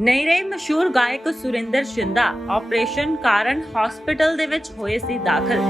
ਨਹੀਂ ਰਹੇ ਮਸ਼ਹੂਰ ਗਾਇਕ ਸੁਰਿੰਦਰ ਸ਼ਿੰਦਾ ਆਪਰੇਸ਼ਨ ਕਾਰਨ ਹਸਪੀਟਲ ਦੇ ਵਿੱਚ ਹੋਏ ਸੀ ਦਾਖਲ।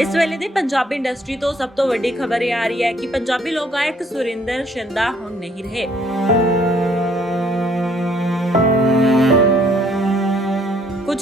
ਇਸ ਵੇਲੇ ਦੀ ਪੰਜਾਬੀ ਇੰਡਸਟਰੀ ਤੋਂ ਸਭ ਤੋਂ ਵੱਡੀ ਖਬਰ ਇਹ ਆ ਰਹੀ ਹੈ ਕਿ ਪੰਜਾਬੀ ਲੋਕ ਗਾਇਕ ਸੁਰਿੰਦਰ ਸ਼ਿੰਦਾ ਹੁਣ ਨਹੀਂ ਰਹੇ।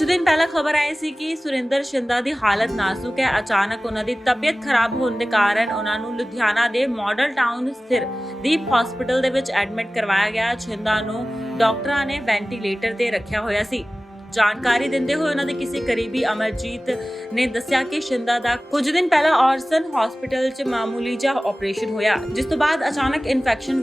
ਕੁਝ ਦਿਨ ਪਹਿਲਾਂ ਖਬਰ ਆਈ ਸੀ ਕਿ ਸੁਰਿੰਦਰ ਸ਼ਿੰਦਾ ਦੀ ਹਾਲਤ ਨਾਜ਼ੁਕ ਹੈ। ਅਚਾਨਕ ਉਹਨਾਂ ਦੀ ਤਬੀਅਤ ਖਰਾਬ ਹੋਣ ਦੇ ਕਾਰਨ ਉਹਨਾਂ ਨੂੰ ਲੁਧਿਆਣਾ ਦੇ ਮਾਡਲ ਟਾਊਨ ਸਥਿਰ ਦੀਪ ਹਸਪੀਟਲ ਦੇ ਵਿੱਚ ਐਡਮਿਟ ਕਰਵਾਇਆ ਗਿਆ। ਸ਼ਿੰਦਾ ਨੂੰ ਡਾਕਟਰਾਂ ਨੇ ਵੈਂਟੀਲੇਟਰ ਤੇ ਰੱਖਿਆ ਹੋਇਆ ਸੀ। ਜਾਣਕਾਰੀ ਦਿੰਦੇ ਹੋਏ ਉਹਨਾਂ ਦੇ ਕਿਸੇ ਕਰੀਬੀ ਅਮਰਜੀਤ ਨੇ ਦੱਸਿਆ ਕਿ ਸ਼ਿੰਦਾ ਦਾ ਕੁਝ ਦਿਨ ਪਹਿਲਾਂ ਔਰਸਨ ਹਸਪੀਟਲ 'ਚ ਮਾਮੂਲੀ ਜਿਹਾ ਆਪਰੇਸ਼ਨ ਹੋਇਆ, ਜਿਸ ਤੋਂ ਬਾਅਦ ਅਚਾਨਕ ਇਨਫੈਕਸ਼ਨ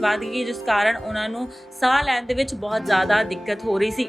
ਵੱਧ ਗਈ, ਜਿਸ ਕਾਰਨ ਉਹਨਾਂ ਨੂੰ ਸਾਹ ਲੈਣ ਦੇ ਵਿੱਚ ਬਹੁਤ ਜ਼ਿਆਦਾ ਦਿੱਕਤ ਹੋ ਰਹੀ ਸੀ।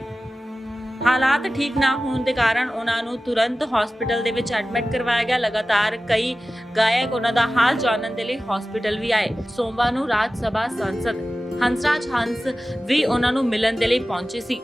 ਹਾਲਾਤ ਠੀਕ ਨਾ ਹੋਣ ਦੇ ਕਾਰਨ ਉਹਨਾਂ ਨੂੰ ਤੁਰੰਤ ਹਸਪੀਟਲ ਦੇ ਵਿੱਚ ਐਡਮਿਟ ਕਰਵਾਇਆ ਗਿਆ। ਲਗਾਤਾਰ ਕਈ ਗਾਇਕ ਉਹਨਾਂ ਦਾ ਹਾਲ ਜਾਣਨ ਦੇ ਲਈ ਹਸਪੀਟਲ ਵੀ ਆਏ। ਸੋਮਵਾਰ ਨੂੰ ਰਾਜ ਸਭਾ ਸੰਸਦ ਹੰਸਰਾਜ ਹੰਸ ਵੀ ਉਹਨਾਂ ਨੂੰ ਮਿਲਣ ਦੇ ਲਈ ਪਹੁੰਚੇ ਸੀ।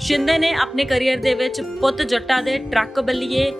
ਸ਼ਿੰਦੇ ਨੇ ਆਪਣੇ ਕੈਰੀਅਰ ਦੇ ਵਿੱਚ ਪੁੱਤ ਜੱਟਾ ਦੇ ਟਰੱਕ ਬੱਲੀਏ,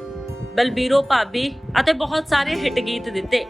ਬਲਬੀਰੋ ਭਾਬੀ ਅਤੇ ਬਹੁਤ ਸਾਰੇ ਹਿੱਟ ਗੀਤ ਦਿੱਤੇ।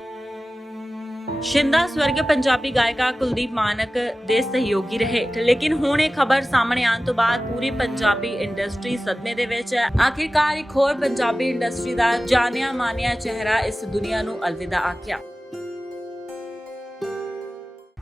ਸ਼ਿੰਦਾ ਸਵਰਗੀ ਪੰਜਾਬੀ ਗਾਇਕਾ ਕੁਲਦੀਪ ਮਾਨਕ ਦੇ ਸਹਿਯੋਗੀ ਰਹੇ। ਲੇਕਿਨ ਹੁਣ ਇਹ ਖਬਰ ਸਾਹਮਣੇ ਆਉਣ ਤੋਂ ਬਾਅਦ ਪੂਰੀ ਪੰਜਾਬੀ ਇੰਡਸਟਰੀ ਸਦਮੇ ਦੇ ਵਿੱਚ ਹੈ। ਆਖਿਰਕਾਰ ਇੱਕ ਹੋਰ ਪੰਜਾਬੀ ਇੰਡਸਟਰੀ ਦਾ ਜਾਣਿਆ ਮਾਨਿਆ ਚਿਹਰਾ ਇਸ ਦੁਨੀਆ ਨੂੰ ਅਲਵਿਦਾ ਆਖਿਆ।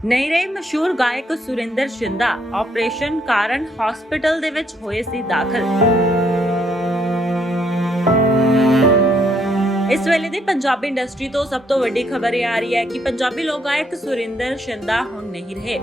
ਨਹੀਂ ਰਹੇ ਮਸ਼ਹੂਰ ਗਾਇਕ ਸੁਰਿੰਦਰ ਸ਼ਿੰਦਾ, ਆਪਰੇਸ਼ਨ ਕਾਰਨ ਹਸਪੀਟਲ ਦੇ ਵਿੱਚ ਹੋਏ ਸੀ ਦਾਖਲ। ਇਸ ਵੇਲੇ ਦੀ ਪੰਜਾਬੀ ਇੰਡਸਟਰੀ ਤੋਂ ਸਭ ਤੋਂ ਵੱਡੀ ਖਬਰ ਇਹ ਆ ਰਹੀ ਹੈ ਕਿ ਪੰਜਾਬੀ ਲੋਕ ਗਾਇਕ ਸੁਰਿੰਦਰ ਸ਼ਿੰਦਾ ਹੁਣ ਨਹੀਂ ਰਹੇ।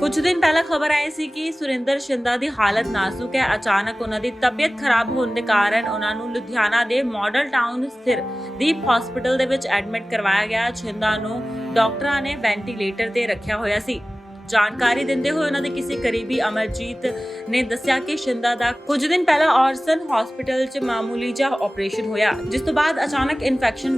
ਕੁਝ ਦਿਨ ਪਹਿਲਾਂ ਖਬਰ ਆਈ ਸੀ ਕਿ ਸੁਰਿੰਦਰ ਸ਼ਿੰਦਾ ਦੀ ਹਾਲਤ ਨਾਜ਼ੁਕ ਹੈ। ਅਚਾਨਕ ਉਹਨਾਂ ਦੀ ਤਬੀਅਤ ਖਰਾਬ ਹੋਣ ਦੇ ਕਾਰਨ ਉਹਨਾਂ ਨੂੰ ਲੁਧਿਆਣਾ ਦੇ ਮਾਡਲ ਟਾਊਨ ਸਥਿਰ ਦੀਪ ਹਸਪੀਟਲ ਦੇ ਵਿੱਚ ਐਡਮਿਟ ਕਰਵਾਇਆ ਗਿਆ। ਸ਼ਿੰਦਾ ਨੂੰ ਡਾਕਟਰਾਂ ਨੇ ਵੈਂਟੀਲੇਟਰ ਤੇ ਰੱਖਿਆ ਹੋਇਆ ਸੀ। ਜਾਣਕਾਰੀ ਦਿੰਦੇ ਹੋਏ ਉਹਨਾਂ ਦੇ ਕਿਸੇ ਕਰੀਬੀ ਅਮਰਜੀਤ ਨੇ ਦੱਸਿਆ ਕਿ ਸ਼ਿੰਦਾ ਦਾ ਕੁਝ ਦਿਨ ਪਹਿਲਾਂ ਔਰਸਨ ਹਸਪੀਟਲ 'ਚ ਮਾਮੂਲੀ ਜਿਹਾ ਆਪਰੇਸ਼ਨ ਹੋਇਆ, ਜਿਸ ਤੋਂ ਬਾਅਦ ਅਚਾਨਕ ਇਨਫੈਕਸ਼ਨ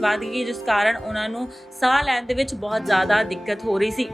ਵੱਧ ਗਈ, ਜਿਸ ਕਾਰਨ ਉਹਨਾਂ ਨੂੰ ਸਾਹ ਲੈਣ ਦੇ ਵਿੱਚ ਬਹੁਤ ਜ਼ਿਆਦਾ ਦਿੱਕਤ ਹੋ ਰਹੀ ਸੀ।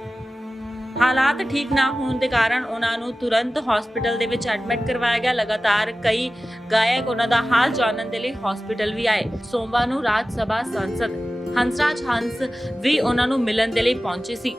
ਹਾਲਾਤ ਠੀਕ ਨਾ ਹੋਣ ਦੇ ਕਾਰਨ ਉਹਨਾਂ ਨੂੰ ਤੁਰੰਤ ਹਸਪੀਟਲ ਦੇ ਵਿੱਚ ਐਡਮਿਟ ਕਰਵਾਇਆ ਗਿਆ। ਲਗਾਤਾਰ ਕਈ ਗਾਇਕ ਉਹਨਾਂ ਦਾ ਹਾਲ ਜਾਣਨ ਦੇ ਲਈ ਹਸਪੀਟਲ ਵੀ ਆਏ। ਸੋਮਵਾਰ ਨੂੰ ਰਾਜ ਸਭਾ ਸੰਸਦ ਹੰਸਰਾਜ ਹੰਸ ਵੀ ਉਹਨਾਂ ਨੂੰ ਮਿਲਣ ਦੇ ਲਈ ਪਹੁੰਚੇ ਸੀ।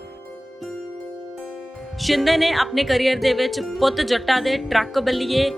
ਸ਼ਿੰਦੇ ਨੇ ਆਪਣੇ ਕੈਰੀਅਰ ਦੇ ਵਿੱਚ ਪੁੱਤ ਜੱਟਾ ਦੇ ਟਰੱਕ ਬੱਲੀਏ,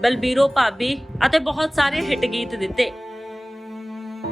ਬਲਬੀਰੋ ਭਾਬੀ ਅਤੇ ਬਹੁਤ ਸਾਰੇ ਹਿੱਟ ਗੀਤ ਦਿੱਤੇ।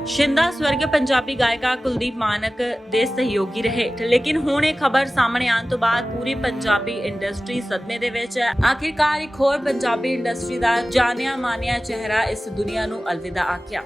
ਸ਼ਿੰਦਾ ਸਵਰਗੀ ਪੰਜਾਬੀ ਗਾਇਕਾ ਕੁਲਦੀਪ ਮਾਨਕ ਦੇ ਸਹਿਯੋਗੀ ਰਹੇ। ਲੇਕਿਨ ਹੁਣ ਇਹ ਖਬਰ ਸਾਹਮਣੇ ਆਉਣ ਤੋਂ ਬਾਅਦ ਪੂਰੀ ਪੰਜਾਬੀ ਇੰਡਸਟਰੀ ਸਦਮੇ ਦੇ ਵਿੱਚ ਹੈ। ਆਖਿਰਕਾਰ ਇੱਕ ਹੋਰ ਪੰਜਾਬੀ ਇੰਡਸਟਰੀ ਦਾ ਜਾਣਿਆ ਮਾਨਿਆ ਚਿਹਰਾ ਇਸ ਦੁਨੀਆ ਨੂੰ ਅਲਵਿਦਾ ਆਖਿਆ।